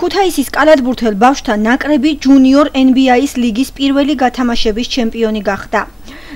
ქუთაისის კალათბურთელ ბავშვთა ნაკრები ჯუნიორ NBA-ის ლიგის პირველი გათამაშების ჩემპიონი გახდა.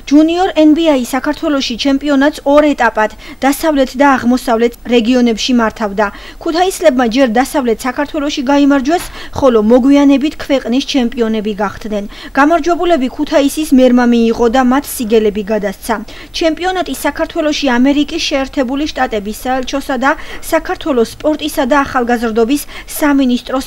ჯუნიორ NBA საქართველოსი ჩემპიონატს ორ ეტაპად დასავლეთ და აღმოსავლეთ რეგიონებში მართავდა. ქუთაისლებმა ჯერ დასავლეთ საქართველოსი გამოიმარჯვეს, ხოლო მოგვიანებით ქვეყნის ჩემპიონები გახდნენ. გამარჯვებულები ქუთაისის მერმა მიიღო და მათ სიგელები გადასცა. ჩემპიონატი საქართველოსი ამერიკის შეერთებული შტატების საელჩოსა და საქართველოს სპორტისა და ახალგაზრდობის სამინისტროს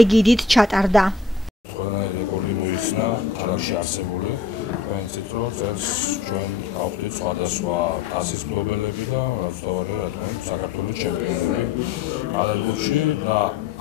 ეგიდით ჩატარდა. ყველანაირი რეკორდი მოიხსნა ქალაქში არსებული პრინციპით რომ ეს ჩვენ ავხდით სხვადასხვა ასის მფლობელები და რაც თავარი რა თქმა უნდა საქართველოს ჩემპიონები ალალუში და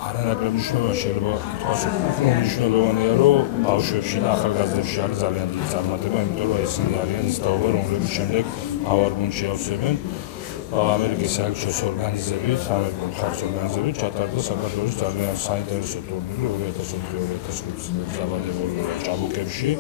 არანაკლებ მნიშვნელობა შეიძლება ითქვას. უფრო მნიშვნელოვანია რომ ბავშვებში და ახალგაზრდებში არის ძალიან დიდი წარმატება იმიტომ რომ ესენი არიან ის დაობა რომლებიც შემდეგ ავარგუნდში ავსებენ ამერიკის საერთაშორისო ორგანიზებით, ამერიკულ ხალხის ორგანიზებით ჩატარდა საქართველოს ძალიან საინტერესო ტურნირი 2004-2005 წლის საბადებული ჭაბუკებში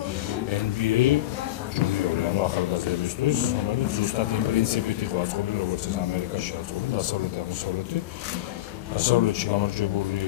NBA ჯუნიორი ანუ ახალგაზრდებისთვის, რომელიც ზუსტად იმ პრინციპით იყო აწყობილი, როგორც ეს ამერიკაში აწყობილი, დასავლეთი და აღმოსავლეთი. დასავლეთში გამარჯვებული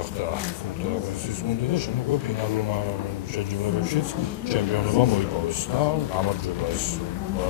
ახლა ფუტბოლის გუნდი და შემდგომ ფინალურ შეჯიბრებებშიც ჩემპიონობა მოიპოვეს და გამარჯვება ეს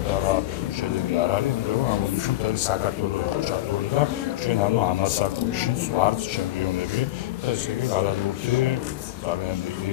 და შედეგი არ არის, მაგრამ ამოდიშოთ არის საქართველოს იყო ჩართული და ჩვენ ანუ ამასაკუშიც ვართ ჩემპიონები და ესე იგი გალადურთი ძალიან დიდი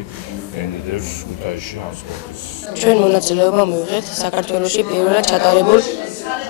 ენიდებს ქუთაისში ამ სპორტის. ჩვენ მონაწილეობა მივიღეთ საქართველოსი პირველად ჩატარებულ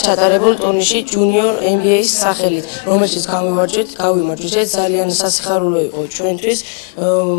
ჩატარებულ ტურნირში junior NBA-ის სახელით, რომელშიც გავიმარჯვეთ, ძალიან სასიხარულო იყო ჩვენთვის.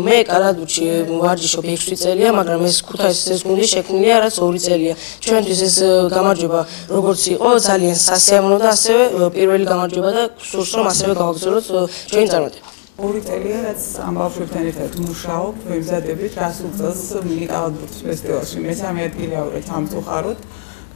მე კალადურში ვარჯიშობ 6 წელია, მაგრამ ეს ქუთაისის ეს გუნდი შექმნილია რაც 2 წელია. ჩვენთვის ეს გამარჯვება როგორც იყო ძალიან სასიამოვნო და ასევე პირველი გამარჯვება და სურს რომ ასევე გავაგრძელოთ ჩვენი წარმატება. ორი წელია რაც ამ ბავშვებთან ერთად მუშაობ, ვემზადებით გასულ წელს მინიკალადბურთის ფესტივალში. მესამე ადგილი ავიღეთ ამ წუხაროთ.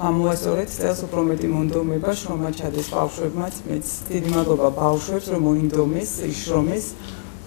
გამოასწორეთ წელს უფრო მეტი მონდომება, შრომა ჩადეს ბავშვებმაც. მეც დიდი მადლობა ბავშვებს, რომ მოინდომეს, იშრომეს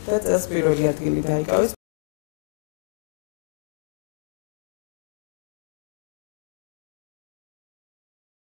და წელს პირველი ადგილი დაიკავეს.